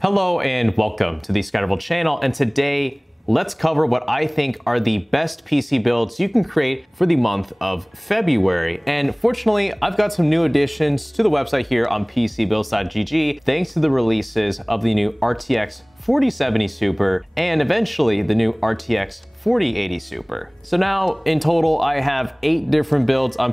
Hello and welcome to the ScatterVolt channel and today let's cover what I think are the best PC builds you can create for the month of February. And fortunately, I've got some new additions to the website here on PCBuilds.gg thanks to the releases of the new RTX 4070 Super and eventually the new RTX 4080 Super. So now in total, I have eight different builds on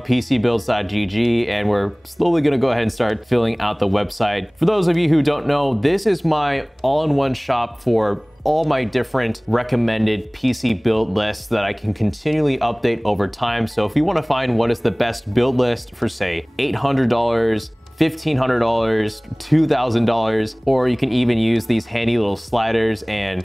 PCBuilds.gg and we're slowly gonna go ahead and start filling out the website. For those of you who don't know, this is my all-in-one shop for all my different recommended PC build lists that I can continually update over time. So if you wanna find what is the best build list for say $800, $1,500, $2,000, or you can even use these handy little sliders and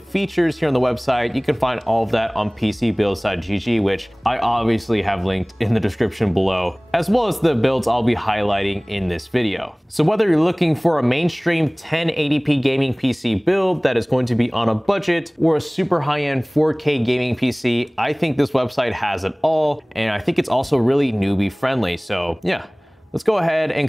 features here on the website. You can find all of that on PCBuilds.gg, which I obviously have linked in the description below, as well as the builds I'll be highlighting in this video. So whether you're looking for a mainstream 1080p gaming PC build that is going to be on a budget or a super high-end 4K gaming PC, I think this website has it all. And I think it's also really newbie friendly. So yeah, let's go ahead and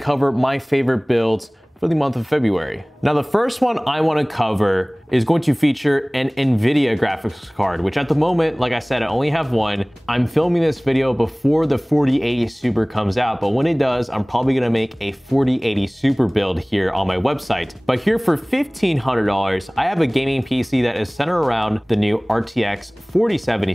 cover my favorite builds for the month of February. Now, the first one I wanna cover is going to feature an NVIDIA graphics card, which at the moment, like I said, I only have one. I'm filming this video before the 4080 Super comes out, but when it does, I'm probably gonna make a 4080 Super build here on my website. But here for $1,500, I have a gaming PC that is centered around the new RTX 4070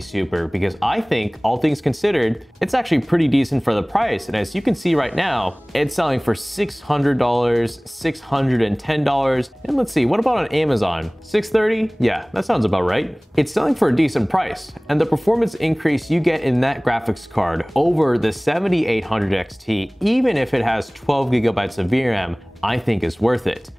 Super because I think, all things considered, it's actually pretty decent for the price. And as you can see right now, it's selling for $600, $610. And let's see, what about on Amazon? 630? Yeah, that sounds about right. It's selling for a decent price, and the performance increase you get in that graphics card over the 7800 XT, even if it has 12 gigabytes of VRAM, I think is worth it.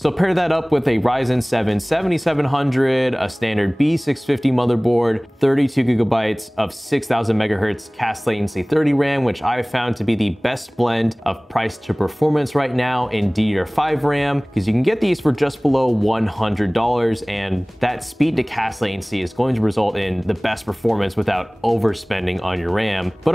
So pair that up with a Ryzen 7 7700, a standard B650 motherboard, 32 gigabytes of 6000 megahertz CAS latency 30 RAM, which I found to be the best blend of price to performance right now in DDR5 RAM, because you can get these for just below $100, and that speed to CAS latency is going to result in the best performance without overspending on your RAM. But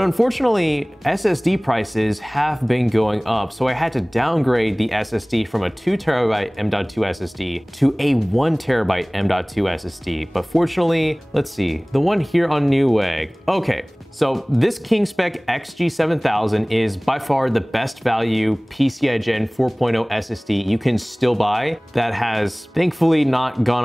unfortunately, SSD prices have been going up, so I had to downgrade the SSD from a 2 terabyte M.2 SSD to a one terabyte M.2 SSD. But fortunately, let's see, the one here on Newegg. Okay, so this KingSpec XG7000 is by far the best value PCI Gen 4.0 SSD you can still buy that has thankfully not gone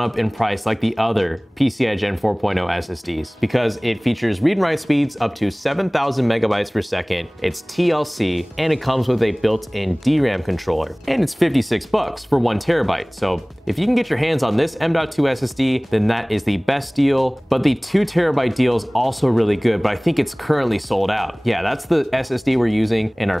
up in price like the other PCI Gen 4.0 SSDs because it features read and write speeds up to 7,000 megabytes per second, it's TLC, and it comes with a built-in DRAM controller. And it's 56 bucks for one terabyte. So if you can get your hands on this M.2 SSD, then that is the best deal. But the two terabyte deal is also really good, but I think it's currently sold out. Yeah, that's the SSD we're using in our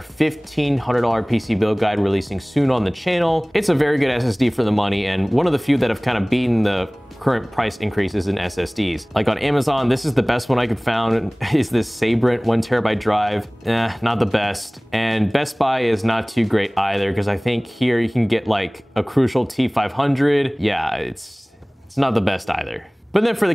$1,500 PC build guide releasing soon on the channel. It's a very good SSD for the money and one of the few that have kind of beaten the current price increases in SSDs. Like on Amazon, this is the best one I could found is this Sabrent one terabyte drive. Eh, not the best. And Best Buy is not too great either because I think here you can get like a Crucial T500. Yeah, it's, it's not the best either. But then for the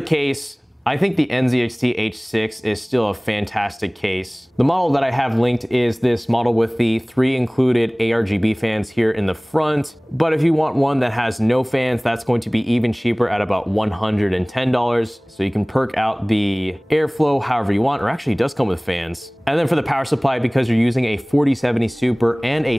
case, I think the NZXT H6 is still a fantastic case. The model that I have linked is this model with the three included ARGB fans here in the front. But if you want one that has no fans, that's going to be even cheaper at about $110. So you can perk out the airflow however you want, or actually it does come with fans. And then for the power supply, because you're using a 4070 Super and a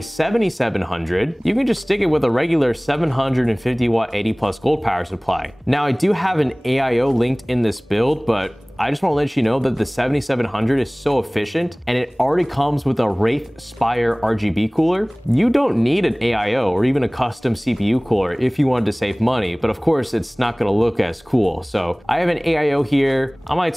7700, you can just stick it with a regular 750 watt 80 plus gold power supply. Now I do have an AIO linked in this build, but I just want to let you know that the 7700 is so efficient and it already comes with a Wraith Spire RGB cooler. You don't need an AIO or even a custom CPU cooler if you wanted to save money, but of course it's not going to look as cool. So I have an AIO here. I might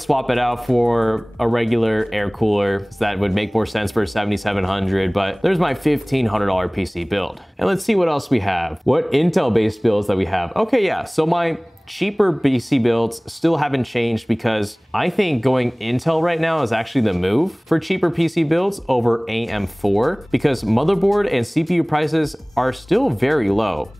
swap it out for a regular air cooler so that would make more sense for a 7700, but there's my $1,500 PC build. And let's see what else we have. What Intel based builds that we have. Okay, yeah, so my cheaper PC builds still haven't changed because I think going Intel right now is actually the move for cheaper PC builds over AM4 because motherboard and CPU prices are still very low.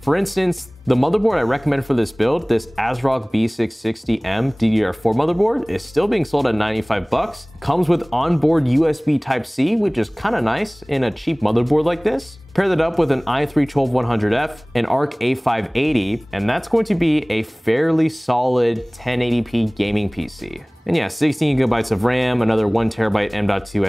For instance, the motherboard I recommend for this build, this ASRock B660M DDR4 motherboard, is still being sold at 95 bucks. Comes with onboard USB Type-C, which is kind of nice in a cheap motherboard like this. Pair that up with an i3-12100F, an ARC A580, and that's going to be a fairly solid 1080p gaming PC. And yeah, 16 gigabytes of RAM, another one terabyte M.2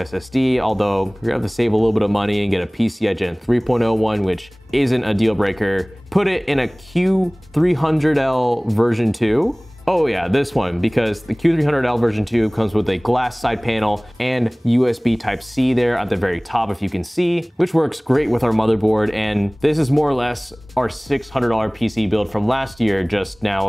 SSD, although you're gonna have to save a little bit of money and get a PCI Gen 3.0 one, which isn't a deal breaker. Put it in a Q300L version 2, Oh yeah, this one, because the Q300L version 2 comes with a glass side panel and USB Type-C there at the very top if you can see, which works great with our motherboard. And this is more or less our $600 PC build from last year, just now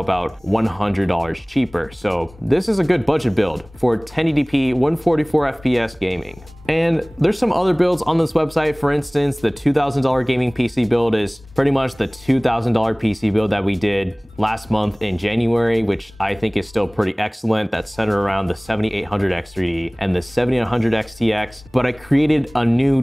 about $100 cheaper. So this is a good budget build for 1080p 144 FPS gaming. And there's some other builds on this website. For instance, the $2,000 gaming PC build is pretty much the $2,000 PC build that we did last month in January, which I think is still pretty excellent. That's centered around the 7800X3D and the 7900 XTX. But I created a new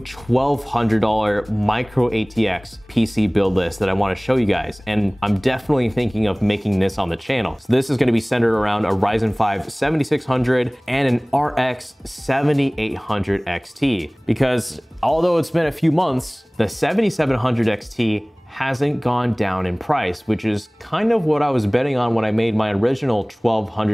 $1,200 micro ATX PC build list that I want to show you guys. And I'm definitely thinking of making this on the channel. So this is going to be centered around a Ryzen 5 7600 and an RX 7800 XT. Because although it's been a few months, the 7700 XT hasn't gone down in price, which is kind of what I was betting on when I made my original $1,200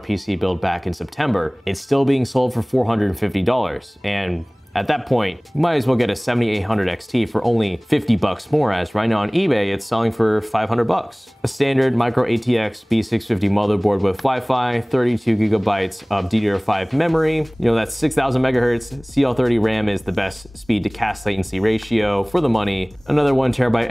PC build back in September. It's still being sold for $450. And at that point, you might as well get a 7800 XT for only 50 bucks more as right now on eBay, it's selling for 500 bucks. A standard micro ATX B650 motherboard with Wi-Fi, 32 gigabytes of DDR5 memory. You know, that's 6000 megahertz. CL30 RAM is the best speed to CAS latency ratio for the money. Another one terabyte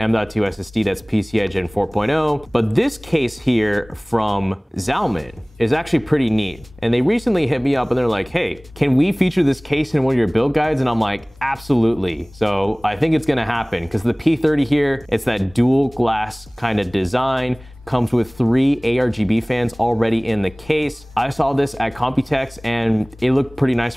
M.2 SSD that's PCI Gen 4.0. But this case here from Zalman is actually pretty neat. And they recently hit me up and they're like, hey, can we feature this case in one of your build guides? Guides? And I'm like, absolutely. So I think it's gonna happen because the P30 here, it's that dual glass kind of design comes with three ARGB fans already in the case. I saw this at Computex and it looked pretty nice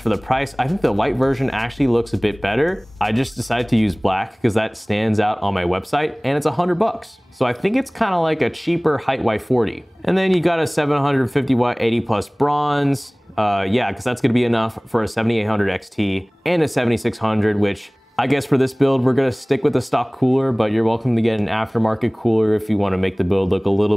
for the price. I think the white version actually looks a bit better. I just decided to use black because that stands out on my website and it's a hundred bucks. So I think it's kind of like a cheaper Hyte Y40. And then you got a 750 watt 80 plus bronze. Uh, yeah, because that's gonna be enough for a 7800 XT and a 7600, which I guess for this build, we're gonna stick with the stock cooler, but you're welcome to get an aftermarket cooler if you wanna make the build look a little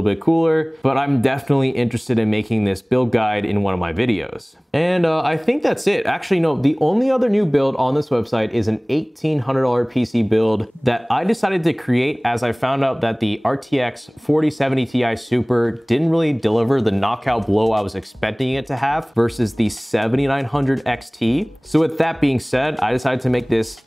bit cooler. But I'm definitely interested in making this build guide in one of my videos. And uh, I think that's it. Actually, no, the only other new build on this website is an $1,800 PC build that I decided to create as I found out that the RTX 4070 Ti Super didn't really deliver the knockout blow I was expecting it to have versus the 7900 XT. So with that being said, I decided to make this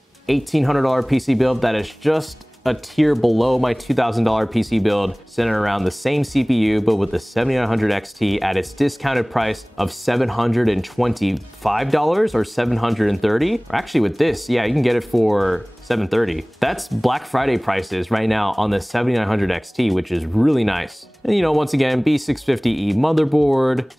$1,800 PC build that is just a tier below my $2,000 PC build centered around the same CPU but with the 7900 XT at its discounted price of $725 or 730. or actually with this yeah you can get it for 730 that's Black Friday prices right now on the 7900 XT which is really nice and you know once again B650E motherboard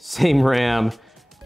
same RAM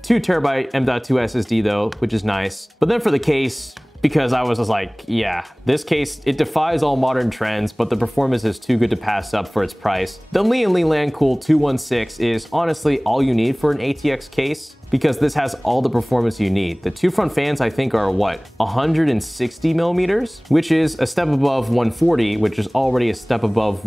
2 terabyte M.2 SSD though, which is nice. But then for the case, because I was just like, yeah, this case, it defies all modern trends, but the performance is too good to pass up for its price. The Li & Li Landcool 216 is honestly all you need for an ATX case because this has all the performance you need. The two front fans I think are what, 160 millimeters, which is a step above 140, which is already a step above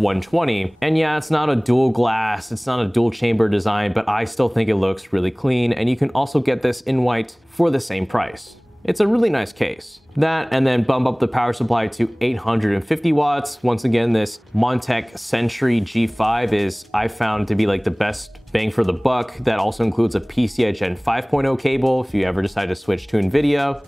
120. And yeah, it's not a dual glass, it's not a dual chamber design, but I still think it looks really clean. And you can also get this in white for the same price. It's a really nice case. That and then bump up the power supply to 850 watts. Once again, this Montech Century G5 is I found to be like the best bang for the buck. That also includes a PCI Gen 5.0 cable if you ever decide to switch to NVIDIA.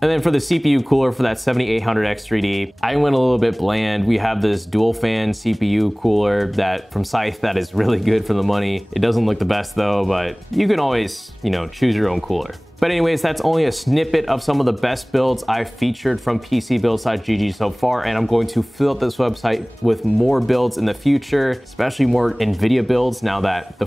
And then for the CPU cooler for that 7800X3D, I went a little bit bland. We have this dual fan CPU cooler that from Scythe that is really good for the money. It doesn't look the best though, but you can always, you know, choose your own cooler. But anyways, that's only a snippet of some of the best builds I've featured from PCBuild.gg so far, and I'm going to fill up this website with more builds in the future, especially more NVIDIA builds now that the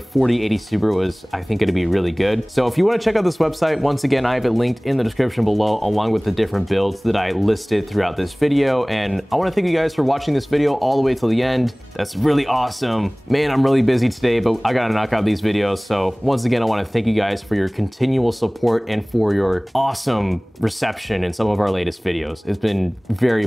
4080 Super was, I think, gonna be really good. So if you wanna check out this website, once again, I have it linked in the description below, along with the different builds that I listed throughout this video. And I wanna thank you guys for watching this video all the way till the end. That's really awesome. Man, I'm really busy today, but I gotta knock out these videos. So once again, I wanna thank you guys for your continual support and for your awesome reception in some of our latest videos. It's been very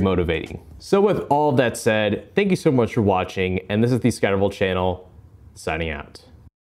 motivating. So with all that said, thank you so much for watching, and this is the ScatterVolt channel, signing out.